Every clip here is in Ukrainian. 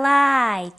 Starlight.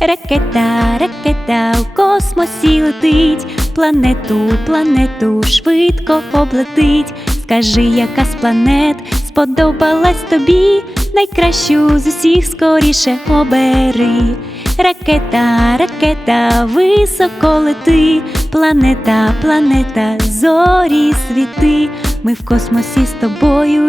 Ракета, ракета у космосі летить, планету, планету швидко облетить. Скажи, яка з планет сподобалась тобі, найкращу з усіх скоріше обери. Ракета, ракета, високо лети, планета, планета, зорі світи. Ми в космосі з тобою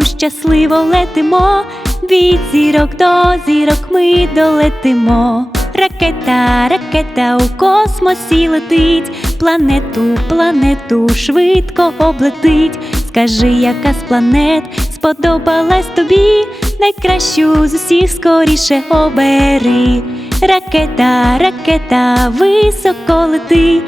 щасливо летимо. Від зірок до зірок ми долетимо. Ракета, ракета у космосі летить, планету, планету швидко облетить. Скажи, яка з планет сподобалась тобі, найкращу з усіх скоріше обери. Ракета, ракета, високо лети,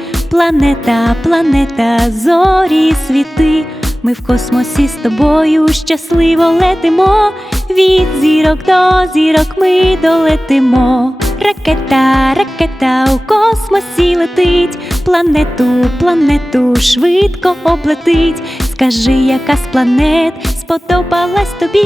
планета, планета, зорі світи. Ми в космосі з тобою щасливо летимо. Від зірок до зірок ми долетимо. Ракета, ракета у космосі летить, планету, планету швидко облетить. Скажи, яка з планет сподобалась тобі,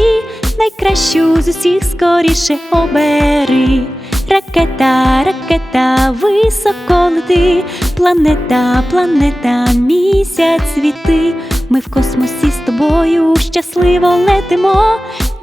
найкращу з усіх скоріше обери. Ракета, ракета, високо лети, планета, планета, місяць світи. Ми в космосі з тобою щасливо летимо.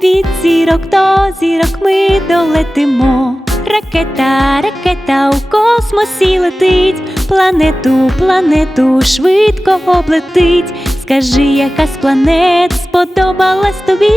Від зірок до зірок ми долетимо. Ракета, ракета у космосі летить, планету, планету швидко облетить. Скажи, яка з планет сподобалась тобі,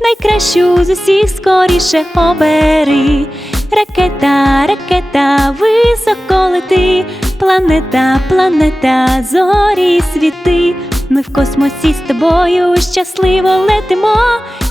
найкращу з усіх скоріше обери. Ракета, ракета, високо лети, планета, планета, зорі світи. Ми в космосі з тобою щасливо летимо.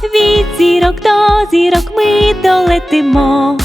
Від зірок до зірок ми долетимо.